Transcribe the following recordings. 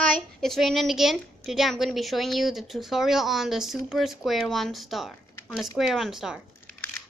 Hi, it's Rainan again. Today I'm going to be showing you the tutorial on the super square one star. On the square one star.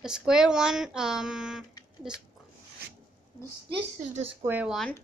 The square one, um, this, this, this is the square one.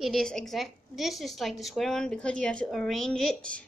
It is exact, this is like the square one because you have to arrange it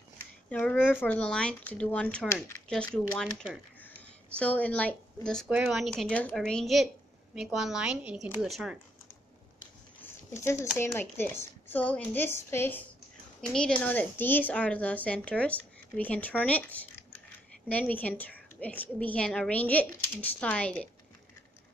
in order for the line to do one turn. Just do one turn. So in like the square one, you can just arrange it, make one line, and you can do a turn. It's just the same like this. So in this place, we need to know that these are the centers. We can turn it, then we can we can arrange it and slide it.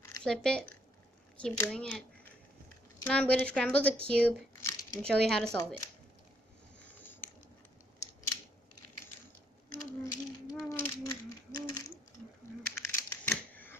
Flip it, keep doing it. Now I'm going to scramble the cube and show you how to solve it.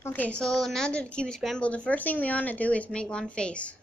Okay, so now that the cube is scrambled, the first thing we want to do is make one face.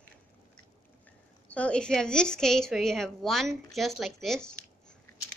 So if you have this case where you have one just like this,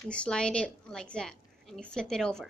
you slide it like that and you flip it over.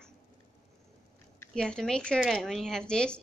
You have to make sure that when you have this,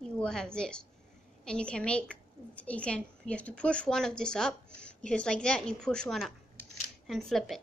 you will have this. And you can make, you can, you have to push one of this up. If it's like that, you push one up and flip it.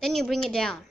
Then you bring it down.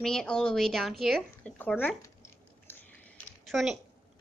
Bring it all the way down here, the corner. Turn it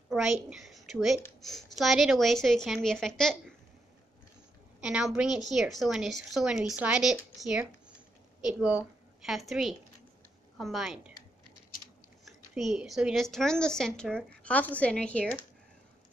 right to it. Slide it away so it can be affected and I'll bring it here. So when so when we slide it here it will have three combined. So we just turn the center half the center here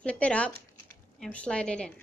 flip it up and slide it in.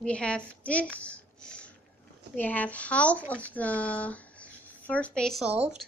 We have this we have half of the first base solved.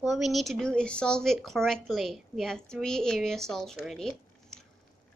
What we need to do is solve it correctly. We have three areas solved already.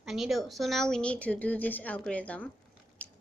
I need to so now we need to do this algorithm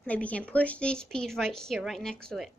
then we can push this piece right here, right next to it.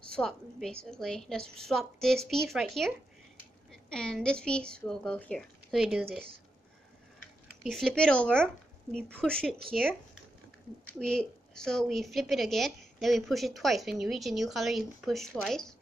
Swap, basically. Just swap this piece right here. And this piece will go here. So we do this. We flip it over. We push it here. We So we flip it again. Then we push it twice. When you reach a new color, you push twice.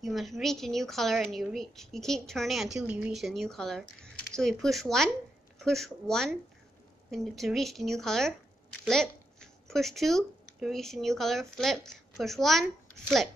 You must reach a new color and you reach. You keep turning until you reach a new color. So we push one, push one when to reach the new color, flip, push 2 to reach a new color, flip, push 1, flip.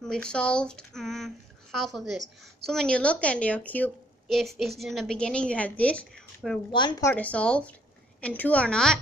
And we've solved um, half of this. So when you look at your cube, if it's in the beginning you have this, where one part is solved and two are not,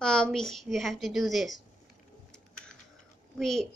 um, we, you have to do this. We,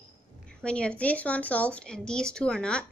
when you have this one solved and these two are not,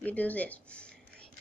you do this.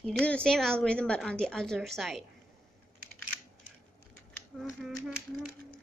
You do the same algorithm but on the other side. You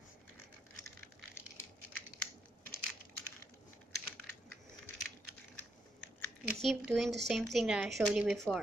keep doing the same thing that I showed you before.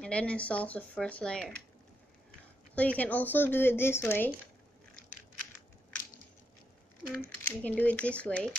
And then it solves the first layer. So you can also do it this way. Hmm, you can do it this way.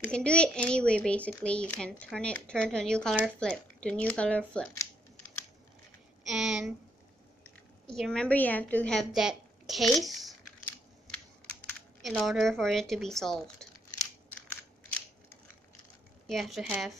You can do it any way basically. You can turn it turn to a new color, flip, to new color, flip. And you remember you have to have that case in order for it to be solved you have to have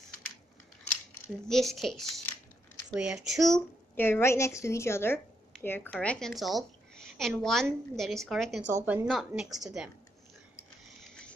this case. So we have two, they're right next to each other, they're correct and solved, and one that is correct and solved but not next to them.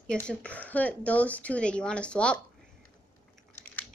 You have to put those two that you want to swap,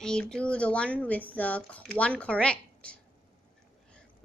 and you do the one with the one correct,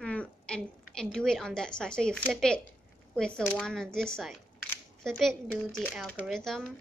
um, and and do it on that side. So you flip it with the one on this side. Flip it, do the algorithm,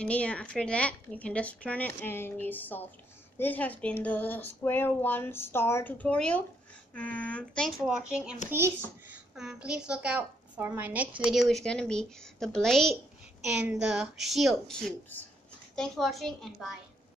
and then after that you can just turn it and you solved this has been the square one star tutorial. Um, thanks for watching and please um, please look out for my next video which is going to be the blade and the shield cubes. Thanks for watching and bye